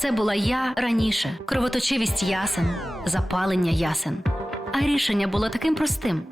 Це була я раніше, кровоточивість ясен, запалення ясен. А рішення було таким простим: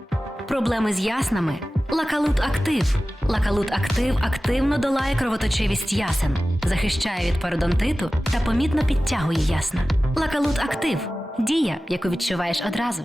проблеми з яснами. Лакалут актив. Лакалут актив активно долає кровоточивість ясен, захищає від пародонтиту та помітно підтягує ясна. Лакалут актив дія, яку відчуваєш одразу.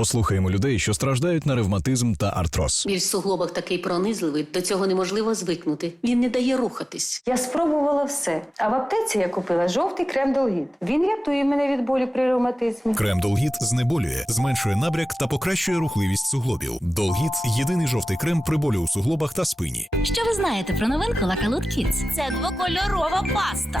Послухаємо людей, що страждають на ревматизм та артроз. Біль в суглобах такий пронизливий, до цього неможливо звикнути. Він не дає рухатись. Я спробувала все. А в аптеці я купила жовтий крем Долгіт. Він рятує мене від болю при ревматизмі. Крем Долгіт знеболює, зменшує набряк та покращує рухливість суглобів. Долгіт єдиний жовтий крем при болю у суглобах та спині. Що ви знаєте про новинку Лакалут Kids? Це двокольорова паста.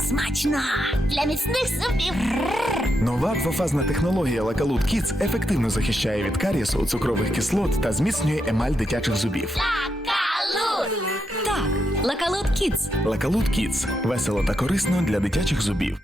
Смачна для міцних зубів. Нова двофазна технологія Лакалут Kids ефективно захищає від карієсу, цукрових кислот та зміцнює емаль дитячих зубів. Калут. Так, Лакалут Kids. Лакалут Kids – весело та корисно для дитячих зубів.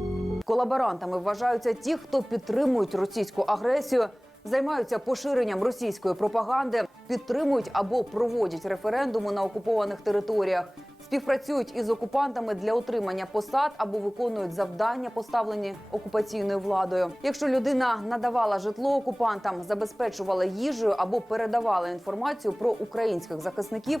Колаборантами вважаються ті, хто підтримують російську агресію, займаються поширенням російської пропаганди, підтримують або проводять референдуми на окупованих територіях, співпрацюють із окупантами для отримання посад або виконують завдання, поставлені окупаційною владою. Якщо людина надавала житло окупантам, забезпечувала їжею або передавала інформацію про українських захисників,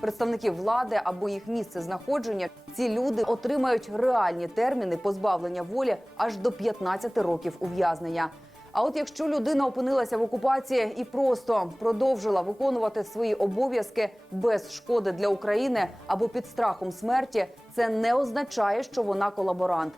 представників влади або їх місце знаходження, ці люди отримають реальні терміни позбавлення волі аж до 15 років ув'язнення. А от якщо людина опинилася в окупації і просто продовжила виконувати свої обов'язки без шкоди для України або під страхом смерті, це не означає, що вона колаборант.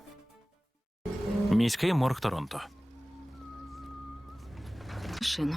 Міський морг Торонто. Шину.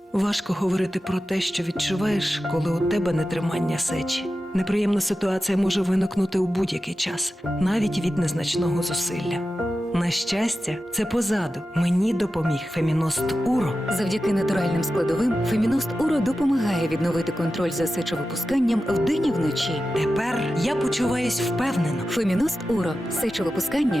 Важко говорити про те, що відчуваєш, коли у тебе нетримання сечі. Неприємна ситуація може виникнути у будь-який час, навіть від незначного зусилля. На щастя, це позаду. Мені допоміг Феміност Уро. Завдяки натуральним складовим Феміност Уро допомагає відновити контроль за сечовипусканням вдень і вночі. Тепер я почуваюсь впевнено. Феміност Уро сечовипускання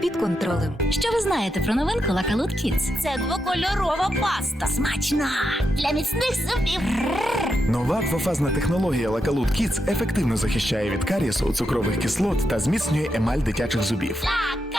під контролем. Що ви знаєте про новинку Лакалут Kids? Це двокольорова паста. Смачна для міцних зубів. Нова двофазна технологія Лакалут Kids ефективно захищає від карієсу, цукрових кислот та зміцнює емаль дитячих зубів. Калут.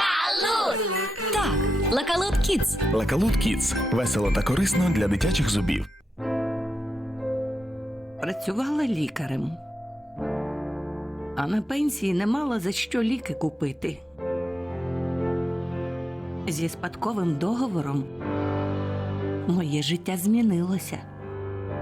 Так, Лакалут Лакалот Лакалут Kids – весело та корисно для дитячих зубів. Працювала лікарем, а на пенсії не мала за що ліки купити. Зі спадковим договором моє життя змінилося.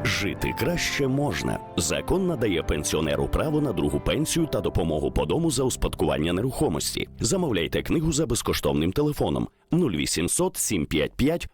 Жити краще можна. Закон надає пенсіонеру право на другу пенсію та допомогу по дому за успадкування нерухомості. Замовляйте книгу за безкоштовним телефоном 0800 755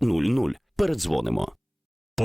000. Передзвонимо.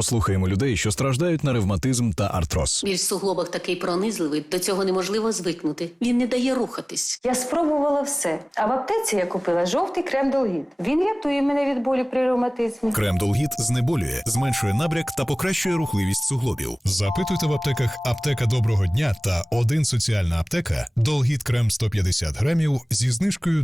Послухаємо людей, що страждають на ревматизм та артроз. Біль в суглобах такий пронизливий, до цього неможливо звикнути. Він не дає рухатись. Я спробувала все. А в аптеці я купила жовтий крем Долгіт. Він рятує мене від болю при ревматизмі. Крем Долгіт знеболює, зменшує набряк та покращує рухливість суглобів. Запитуйте в аптеках аптека доброго дня та один соціальна аптека Долгіт крем 150 грамів зі знижкою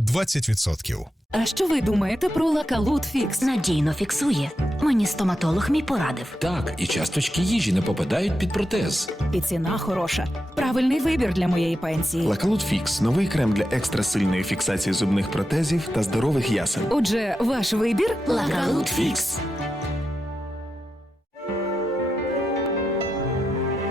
20%. А що ви думаєте про Лакалут Фікс? Надійно фіксує. Мені стоматолог мій порадив. Так, і часточки їжі не попадають під протез. І ціна хороша. Правильний вибір для моєї пенсії. Лакалут Фікс – новий крем для екстрасильної фіксації зубних протезів та здорових ясен. Отже, ваш вибір Лакалут Фікс.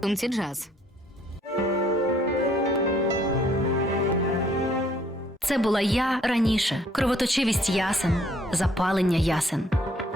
Тумці джаз. Це була я раніше, кровоточивість ясен, запалення ясен.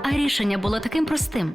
А рішення було таким простим: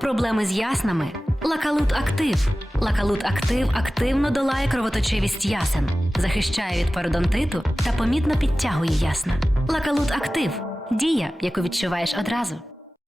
проблеми з яснами. Лакалут актив. Лакалут актив активно долає кровоточивість ясен, захищає від пародонтиту та помітно підтягує ясна. Лакалут актив дія, яку відчуваєш одразу.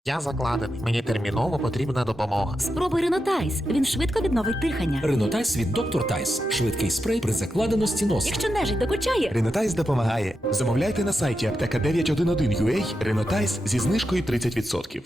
Я закладений. Мені терміново потрібна допомога. Спробуй Ренотайс. Він швидко відновить дихання. Ренотайс від Доктор Тайс. Швидкий спрей при закладеності носа. Якщо нежить докучає, Ренотайз допомагає. Замовляйте на сайті аптека 911.ua Ренотайз зі знижкою 30%.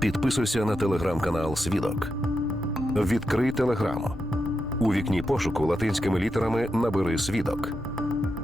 Підписуйся на телеграм-канал Свідок. Відкрий телеграму. У вікні пошуку латинськими літерами набери свідок.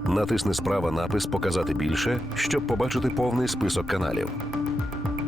Натисни справа напис Показати більше, щоб побачити повний список каналів.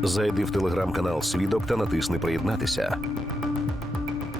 Зайди в телеграм-канал Свідок та натисни Приєднатися.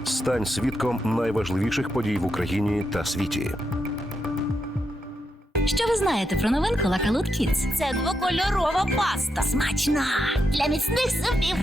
Стань свідком найважливіших подій в Україні та світі. Що ви знаєте про новинку Лакалут Kids? Це двокольорова паста. Смачна! Для міцних зубів.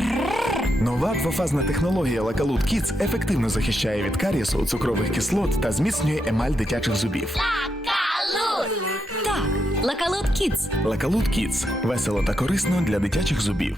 Нова двофазна технологія Лакалут Kids ефективно захищає від карієсу, цукрових кислот та зміцнює емаль дитячих зубів. Лакалут! Лакалут Kids. Лакалут Kids – весело та корисно для дитячих зубів.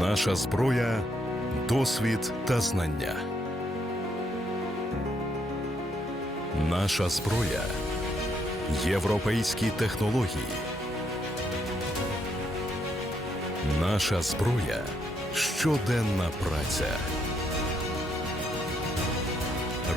Наша зброя досвід та знання. Наша зброя європейські технології. Наша зброя щоденна праця.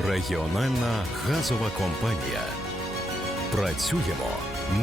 Регіональна газова компанія. Працюємо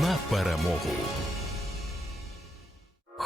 на перемогу.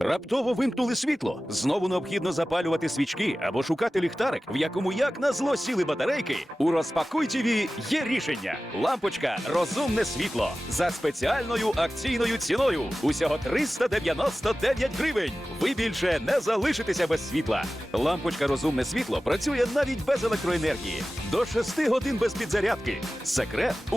Раптово вимкнули світло. Знову необхідно запалювати свічки або шукати ліхтарик, в якому як на зло сіли батарейки. У розпакуй ТВ є рішення. Лампочка розумне світло за спеціальною акційною ціною. Усього 399 гривень. Ви більше не залишитеся без світла. Лампочка розумне світло працює навіть без електроенергії. До 6 годин без підзарядки. Секрет у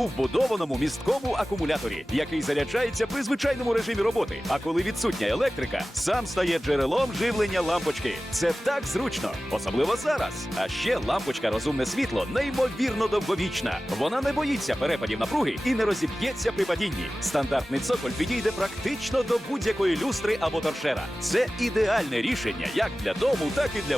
вбудованому місткому акумуляторі, який заряджається при звичайному режимі роботи. А коли відсутня електрика, сам стає джерелом живлення лампочки. Це так зручно, особливо зараз. А ще лампочка розумне світло неймовірно довговічна. Вона не боїться перепадів напруги і не розіб'ється при падінні. Стандартний цоколь підійде практично до будь-якої люстри або торшера. Це ідеальне рішення як для дому, так і для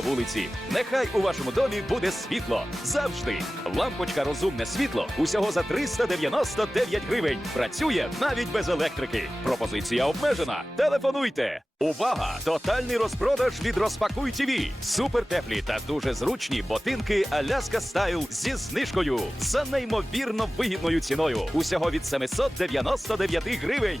вулиці. Нехай у вашому домі буде світло завжди. Лампочка розумне світло усього за 399 гривень. Працює навіть без електрики. Пропозиція обмежена. Телефонуйте. Увага! Тотальний розпродаж від Розпакуй ТВ. Супертеплі та дуже зручні ботинки Аляска Стайл зі знижкою за неймовірно вигідною ціною. Усього від 799 гривень.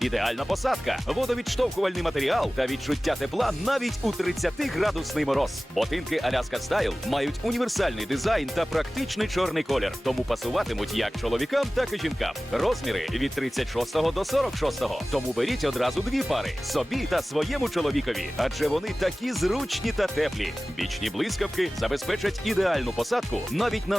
Ідеальна посадка, водовідштовхувальний матеріал та відчуття тепла навіть у 30-градусний мороз. Ботинки Аляска Стайл мають універсальний дизайн та практичний чорний колір, тому пасуватимуть як чоловікам, так і жінкам. Розміри від 36 до 46. Тому беріть одразу дві пари собі та своїм своєму чоловікові, адже вони такі зручні та теплі. Бічні блискавки забезпечать ідеальну посадку навіть на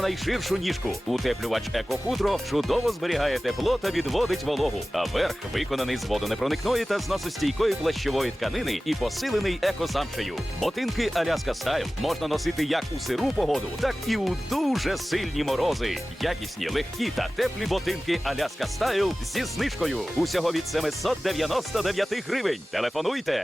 найширшу ніжку. Утеплювач екохутро чудово зберігає тепло та відводить вологу. А верх виконаний з водонепроникної та зносостійкої плащової тканини і посилений екозамшею. Ботинки Аляска Стайл можна носити як у сиру погоду, так і у дуже сильні морози. Якісні, легкі та теплі ботинки Аляска Стайл зі знижкою. Усього від 799 гривень. Телефонуйте.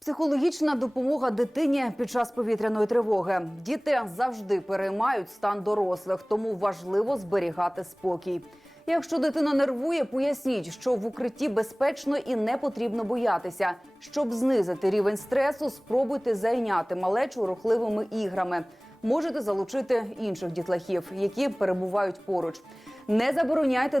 Психологічна допомога дитині під час повітряної тривоги. Діти завжди переймають стан дорослих, тому важливо зберігати спокій. Якщо дитина нервує, поясніть, що в укритті безпечно і не потрібно боятися. Щоб знизити рівень стресу, спробуйте зайняти малечу рухливими іграми. Можете залучити інших дітлахів, які перебувають поруч. Не забороняйте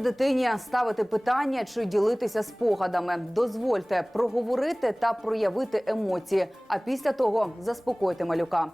дитині ставити питання чи ділитися спогадами. Дозвольте проговорити та проявити емоції. А після того заспокойте малюка.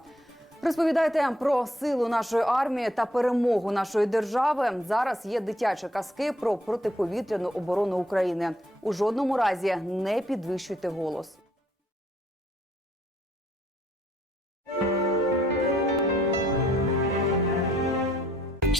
Розповідайте про силу нашої армії та перемогу нашої держави. Зараз є дитячі казки про протиповітряну оборону України. У жодному разі не підвищуйте голос.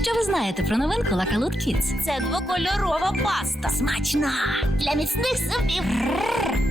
Що ви знаєте про новинку Лакалут Kids? Це двокольорова паста. Смачна! Для міцних зубів.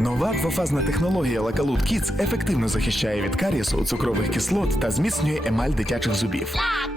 Нова двофазна технологія Лакалут Kids ефективно захищає від карісу, цукрових кислот та зміцнює емаль дитячих зубів. Лакалут!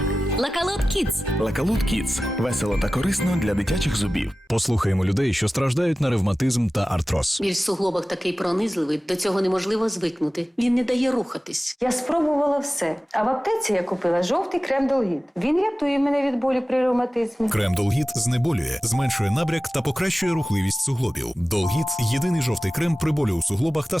Лакалут Kids. Лакалут Kids – весело та корисно для дитячих зубів. Послухаємо людей, що страждають на ревматизм та артроз. Біль в суглобах такий пронизливий, до цього неможливо звикнути. Він не дає рухатись. Я спробувала все. А в аптеці я купила жовтий крем Долгіт. Він рятує мене від болю при ревматизмі. Крем Долгіт знеболює, зменшує набряк та покращує рухливість суглобів. Долгіт єдиний жовтий крем при болю у суглобах та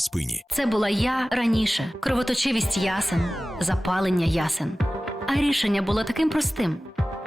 спині. Це була я раніше. Кровоточивість ясен, запалення ясен. А рішення було таким простим: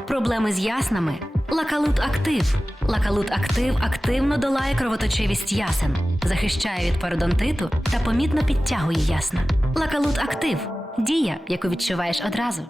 проблеми з яснами. Лакалут Актив. Лакалут Актив активно долає кровоточивість ясен, захищає від пародонтиту та помітно підтягує ясна. Лакалут Актив дія, яку відчуваєш одразу.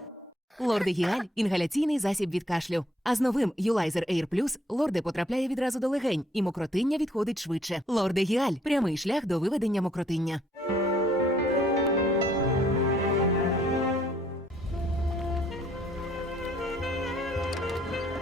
Лордегіаль – інгаляційний засіб від кашлю. А з новим Юлайзер Air Plus лорде потрапляє відразу до легень, і мокротиння відходить швидше. Лордегіаль – прямий шлях до виведення мокротиння.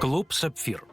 Клуб Сапфір.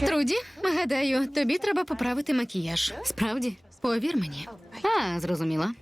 Труді, гадаю, тобі треба поправити макіяж. Справді, повір мені. А, зрозуміла.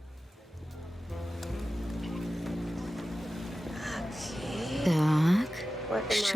Так. Що